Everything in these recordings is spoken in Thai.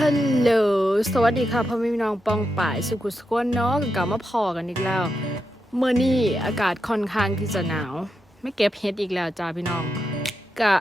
ฮัลโหล สวัสดีค่ะพ่อแม่พี่น้องปองป่ายสุขุสกวนเนาะกลับมาพอกันอีกแล้ว เมื่อนี้อากาศค่อนข้างที่จะหนาว ไม่เก็บเฮ็ดอีกแล้วจ้าพี่น้อง กะ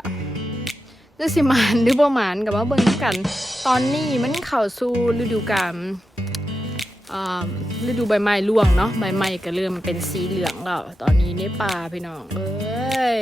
จะสิมานหรือบ่มานกับว่าเบิ่งกัน ตอนนี้มันเข้าสู่ฤดูกาลอ่าฤดูใบไม้ร่วงเนาะใบไม้ก็เริ่มเป็นสีเหลืองแล้ว ตอนนี้ในป่าพี่น้อง เอ้ย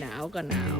หนาวก็หนาว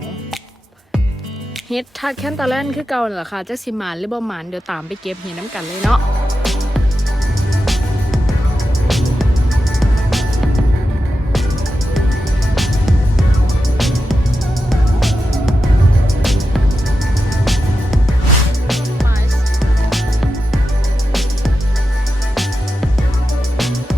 เฮ็ดทักแคนตาแลนคือเก่าเหรอคะจะสิหมานหรือบ่หมานเดี๋ยวตามไปเก็บเห็ดน้ำกันเลยเนาะ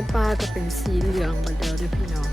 ในป่าก็เป็นสีเหลืองหมดแล้วด้วยพี่น้อง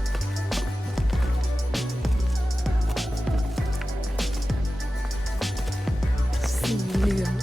สีเหลือง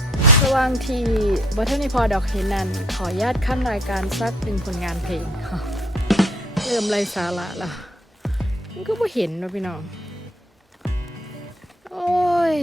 ระว่างที่วัฒนิพอดอกเห็นนั้นขออนุญาตขั้นรายการสักหนึ่งผลงานเพลง เริ่มไรสาระละมันก็ไม่เห็นนาะพี่น้อง โอ้ย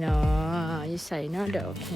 เนาะยิ่ใส่เนาะเดี๋ยวโอเค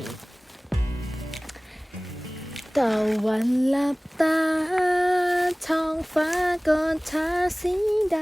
ตะวันลับตา ท้องฟ้าก็ทาสีด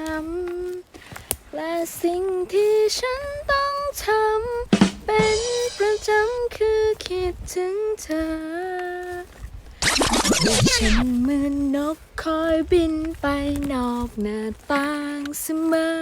ำ และสิ่งที่ฉันต้องทำ เป็นประจำคือคิดถึงเธอ ฉันเหมือนนกคอยบินไปนอกหน้าต่างเสมอ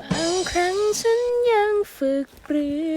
บางครั้งฉันยังฝึกปรือ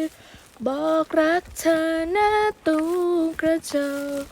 บอกรักเธอหน้าตู้กระจก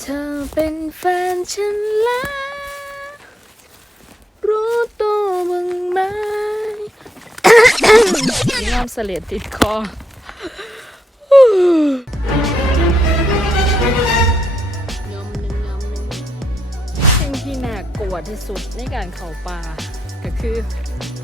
เธอเป็นแฟนฉันแล้ว รู้ตัวบ้างไหมงามเสลียดติดคอยอมหนึ่งยอมหนึ่งสิ่งที่น่ากลัวที่สุดในการเข้าป่า ก็คือ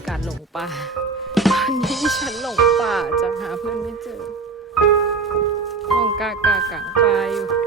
การหลงป่าตอนนี้ฉันหลงป่าจะหาเพื่อนไม่เจอมองกากากางป่าอยู่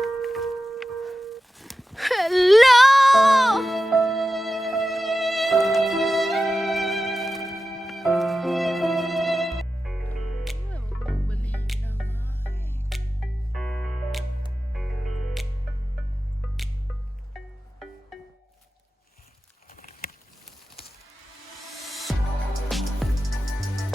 ฮั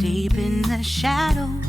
Deep in the shadows,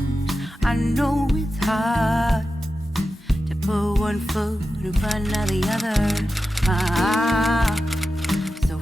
I know it's hard to put one foot in front of the other. Ah, so.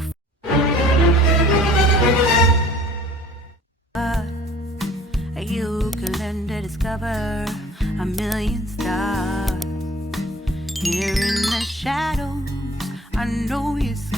You can learn to discover a million stars. Here in the shadows, I know scared.